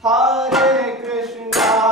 Hare Krishna,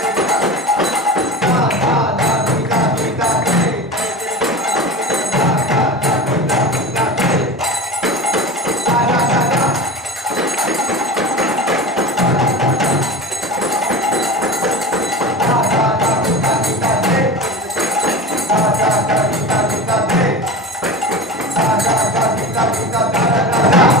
da puta, da da da da